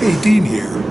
Hey, Dean here.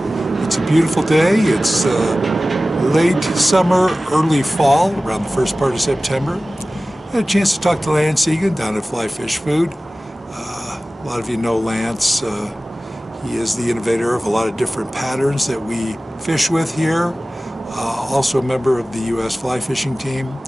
It's a beautiful day. It's uh, late summer, early fall, around the first part of September. I had a chance to talk to Lance Egan down at Fly Fish Food. Uh, a lot of you know Lance. Uh, he is the innovator of a lot of different patterns that we fish with here. Uh, also a member of the U.S. fly fishing team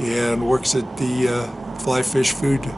and works at the uh, Fly Fish Food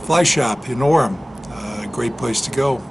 Fly Shop in Orem. Uh, great place to go.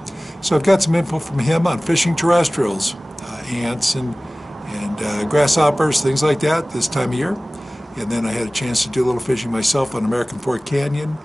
So I've got some info from him on fishing terrestrials, uh, ants and, and uh, grasshoppers, things like that this time of year. And then I had a chance to do a little fishing myself on American Fork Canyon.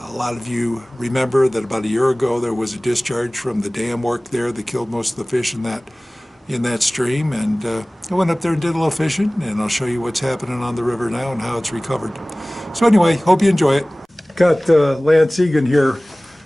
A lot of you remember that about a year ago there was a discharge from the dam work there that killed most of the fish in that in that stream and uh, I went up there and did a little fishing and I'll show you what's happening on the river now and how it's recovered. So anyway, hope you enjoy it. Got uh, Lance Egan here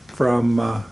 from uh,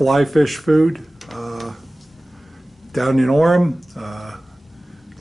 Fly Fish Food uh, down in Orem. Uh,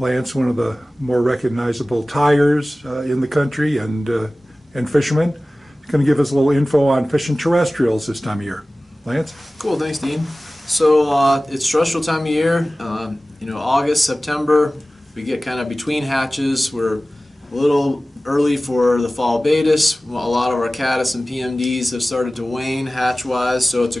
Lance, one of the more recognizable tyers uh, in the country and, uh, and fishermen. He's going to give us a little info on fishing terrestrials this time of year. Lance? Cool, thanks, Dean. So uh, it's terrestrial time of year. Um, you know, August, September, we get kind of between hatches. We're a little early for the fall baetis. A lot of our caddis and PMDs have started to wane hatch-wise, so it's a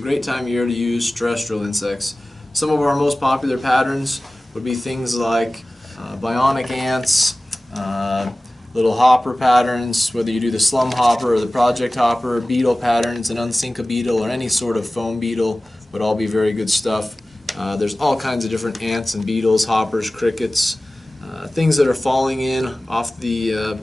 great time of year to use terrestrial insects. Some of our most popular patterns would be things like uh, bionic ants, uh, little hopper patterns, whether you do the slum hopper or the project hopper, beetle patterns, an unsinka beetle, or any sort of foam beetle would all be very good stuff. Uh, there's all kinds of different ants and beetles, hoppers, crickets, uh, things that are falling in off the uh,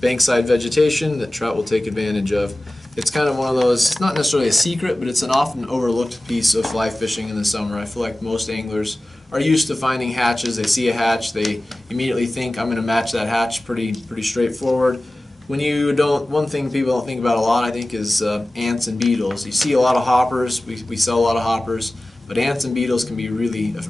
bankside vegetation that trout will take advantage of. It's kind of one of those, it's not necessarily a secret, but it's an often overlooked piece of fly fishing in the summer. I feel like most anglers are used to finding hatches. They see a hatch, they immediately think, I'm going to match that hatch pretty, pretty straightforward. When you don't, one thing people don't think about a lot, I think, is uh, ants and beetles. You see a lot of hoppers, we, we sell a lot of hoppers, but ants and beetles can be really,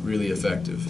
really effective.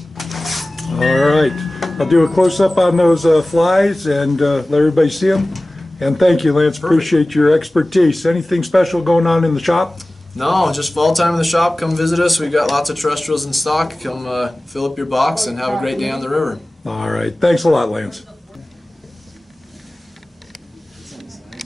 All right, I'll do a close-up on those uh, flies and uh, let everybody see them. And thank you, Lance, Perfect. appreciate your expertise. Anything special going on in the shop? No, just fall time in the shop. Come visit us. We've got lots of terrestrials in stock. Come uh, fill up your box and have a great day on the river. All right, thanks a lot, Lance.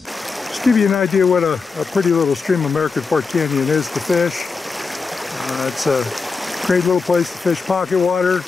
Just give you an idea what a, a pretty little stream American Fork Canyon is to fish. Uh, it's a great little place to fish pocket water.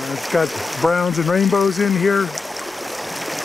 Uh, it's got browns and rainbows in here.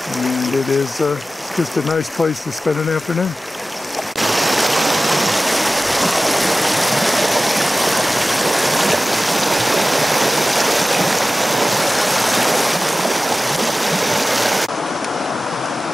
And it is uh, just a nice place to spend an afternoon.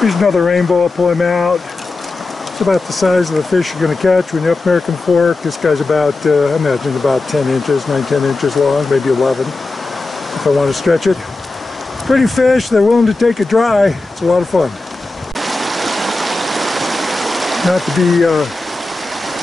Here's another rainbow, I'll pull him out. It's about the size of the fish you're going to catch when you're up American Fork. This guy's about, uh, I imagine about 10 inches, 9, 10 inches long, maybe 11 if I want to stretch it. Pretty fish, they're willing to take it dry. It's a lot of fun. Not to be uh,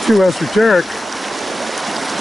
too esoteric,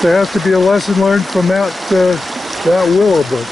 there has to be a lesson learned from that, uh, that willow bush.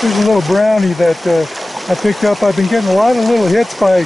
There's a little brownie that uh, I picked up. I've been getting a lot of little hits by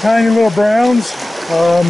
tiny little browns. Um,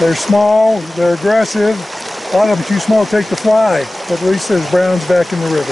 they're small, they're aggressive. A lot of them too small to take the fly, but at least there's browns back in the river.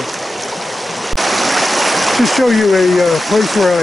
Just show you a uh, place where I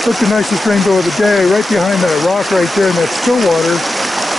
took the nicest rainbow of the day, right behind that rock right there in that still water,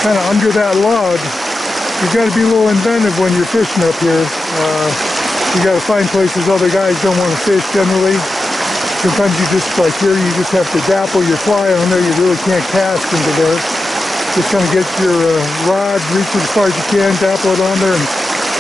kind of under that log. You've got to be a little inventive when you're fishing up here. Uh, you got to find places other guys don't want to fish generally. Sometimes you just, like here, you just have to dapple your fly on there. You really can't cast into there. Just kind of get your uh, rod, reach it as far as you can, dapple it on there, and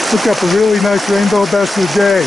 hook up a really nice rainbow best of the day.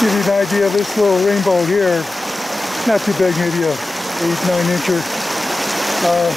Give you an idea of this little rainbow here. Not too big, maybe a eight, nine incher. Uh,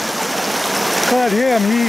caught him. He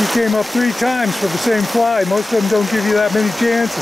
he came up three times for the same fly. Most of them don't give you that many chances.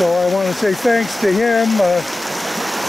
So I want to say thanks to him uh,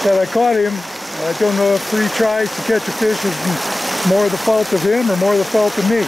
that I caught him. I don't know if three tries to catch a fish is more the fault of him or more the fault of me.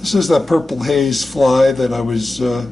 This is that purple haze fly that I was uh,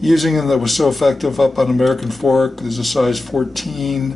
using and that was so effective up on American Fork. There's a size 14.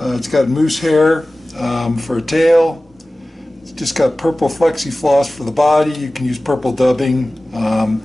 Uh, it's got moose hair um, for a tail. It's just got purple flexi floss for the body. You can use purple dubbing. Um,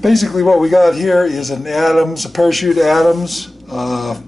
basically, what we got here is an Adams, a parachute Adams uh,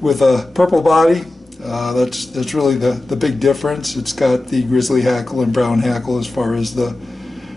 with a purple body. Uh, that's that's really the, the big difference. It's got the grizzly hackle and brown hackle as far as the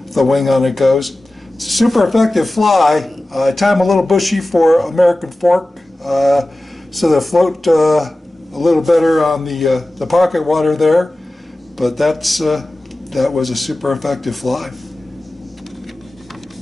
the wing on it goes. It's a super effective fly. Uh, them a little bushy for American fork, uh, so they float uh, a little better on the uh, the pocket water there. But that's uh, that was a super effective fly.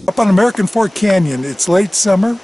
Up on American Fork Canyon, it's late summer,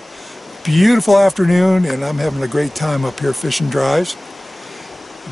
beautiful afternoon, and I'm having a great time up here fishing dries.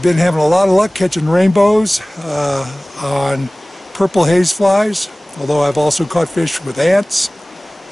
Been having a lot of luck catching rainbows uh, on purple haze flies, although I've also caught fish with ants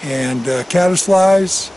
and uh, caddisflies,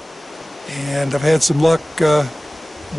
and I've had some luck uh,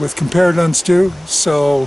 with comparaduns too. So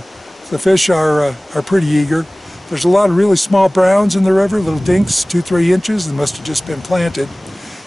the fish are uh, are pretty eager. There's a lot of really small browns in the river, little dinks, two three inches. They must have just been planted.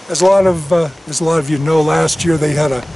As a lot of uh, as a lot of you know, last year they had a,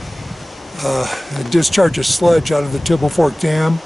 uh, a discharge of sludge out of the Tibble Fork Dam,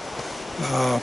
uh,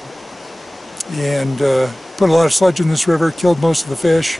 and uh, put a lot of sludge in this river, killed most of the fish.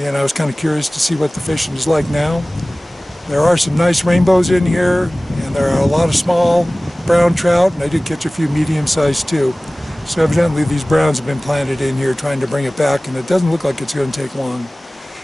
And I was kind of curious to see what the fishing is like now. There are some nice rainbows in here, and there are a lot of small brown trout, and I did catch a few medium-sized too. So evidently these browns have been planted in here trying to bring it back, and it doesn't look like it's going to take long.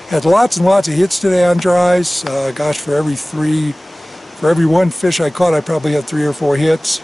Had lots and lots of hits today on dries. Uh, gosh, for every three, for every one fish I caught, I probably had three or four hits.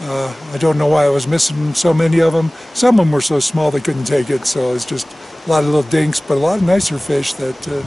Uh, I don't know why I was missing so many of them. Some of them were so small they couldn't take it, so it's just a lot of little dinks, but a lot of nicer fish that uh,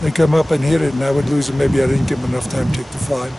they come up and hit it, and I would lose them. Maybe I didn't give them enough time to take the fly.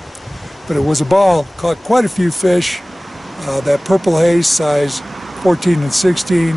But it was a ball. Caught quite a few fish. Uh, that purple haze size 14 and 16.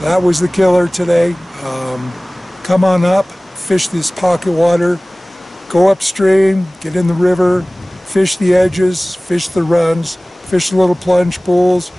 That was the killer today. Um, come on up, fish this pocket water, go upstream, get in the river, fish the edges, fish the runs, fish little plunge pools.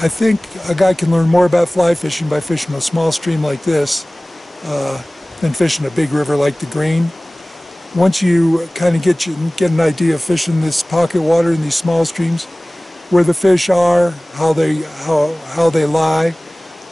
I think a guy can learn more about fly fishing by fishing a small stream like this uh, than fishing a big river like the Green. Once you kind of get you get an idea of fishing this pocket water in these small streams, where the fish are, how they how how they lie,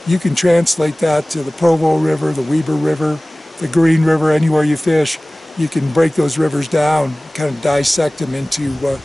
you can translate that to the Provo River, the Weber River, the Green River, anywhere you fish. You can break those rivers down, kind of dissect them into uh,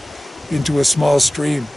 into a small stream.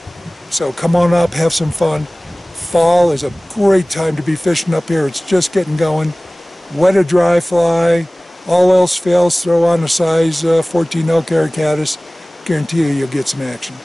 So come on up, have some fun. Fall is a great time to be fishing up here. It's just getting going. Wet a dry fly. All else fails, throw on a size uh, 14 elk hair caddis. Guarantee you you'll get some action.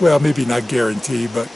Well, maybe not guarantee, but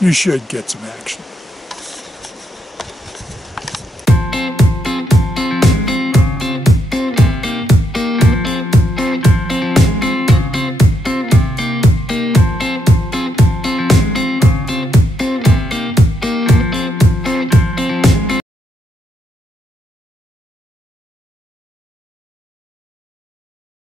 you should get some action.